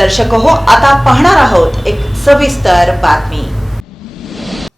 दर्शक हो आता पाहणार आहोत एक सविस्तर बातमी.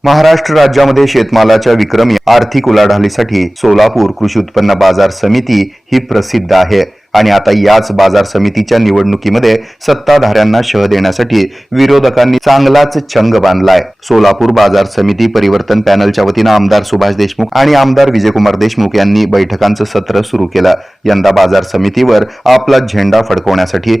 महाराष्ट्र राज्यामध्ये शेतमालाच्या विक्रमी आर्थिक उलाढालीसाठी सोलापूर कृषी उत्पन्न बाजार समिती ही प्रसिद्ध आहे. आणि आता याच बाजार समितीच्या निवडणुकीमध्ये सत्ताधाऱ्यांना शह देण्यासाठी विरोधकांनी चांगलाच चंग बांधलाय. सोलापूर बाजार समिती परिवर्तन पॅनलच्या वतीनं आमदार सुभाष देशमुख आणि आमदार विजयकुमार देशमुख यांनी बैठकांचं सत्र सुरू केलं. यंदा बाजार समितीवर आपला झेंडा फडकवण्यासाठी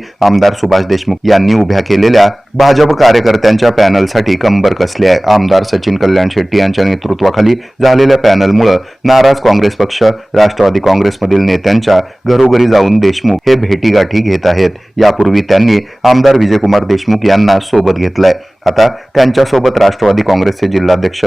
आमदार सुभाष देशमुख यांनी उभ्या केलेल्या भाजप कार्यकर्त्यांच्या पॅनलसाठी कंबर कसले आहे. आमदार सचिन कल्याण शेट्टी यांच्या नेतृत्वाखाली झालेल्या पॅनलमुळे नाराज काँग्रेस पक्ष राष्ट्रवादी काँग्रेसमधील नेत्यांच्या घरोघरी जाऊन देशमुख हे भेटीगाठी घेत आहेत. यापूर्वी त्यांनी आमदार विजयकुमार देशमुख यांना सोबत घेतलंय. आता त्यांच्यासोबत राष्ट्रवादी काँग्रेसचे जिल्हाध्यक्ष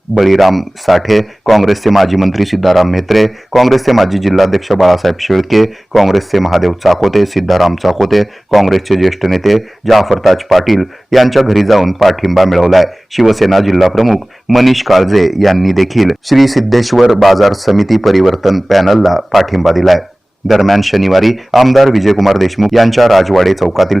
बळीराम साठे काँग्रेसचे माजी मंत्री सिद्धाराम म्हेत्रे काँग्रेसचे माजी जिल्हाध्यक्ष बाळासाहेब शेळके काँग्रेसचे महादेव चाकोते सिद्धाराम चाकोते काँग्रेसचे ज्येष्ठ नेते जाफरताज पाटील यांच्या घरी जाऊन पाठिंबा मिळवलाय. शिवसेना जिल्हाप्रमुख मनीष काळजे यांनी देखील श्री सिद्धेश्वर बाजार समिती परिवर्तन पॅनलला पाठिंबा दिलाय. दरम्यान शनिवारी आमदार विजयकुमार देशमुख यांच्या राजवाडे चौकातील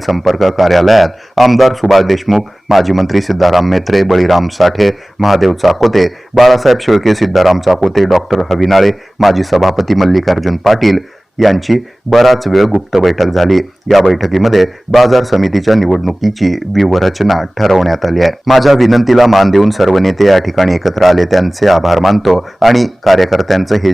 संपर्क कार्यालयात आमदार सुभाष देशमुख माजी मंत्री सिद्धाराम मेत्रे बळीराम साठे महादेव चाकोते बाळासाहेब शेळके सिद्धाराम चाकोते डॉक्टर हविनाळे माजी सभापती मल्लिकार्जुन पाटील यांची बराच वेळ गुप्त बैठक झाली. या बैठकीमध्ये बाजार समितीच्या निवडणुकीची व्यूहरचना ठरवण्यात आली आहे. माझ्या विनंतीला मान देऊन सर्व नेते या ठिकाणी एकत्र आले त्यांचे आभार मानतो आणि कार्यकर्त्यांचं हे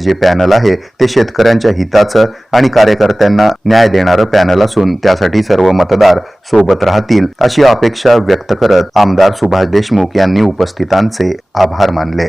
जे पॅनल आहे ते शेतकऱ्यांच्या हिताचं आणि कार्यकर्त्यांना न्याय देणारं पॅनल असून त्यासाठी सर्व मतदार सोबत राहतील अशी अपेक्षा व्यक्त करत आमदार सुभाष देशमुख यांनी उपस्थितांचे आभार मानले.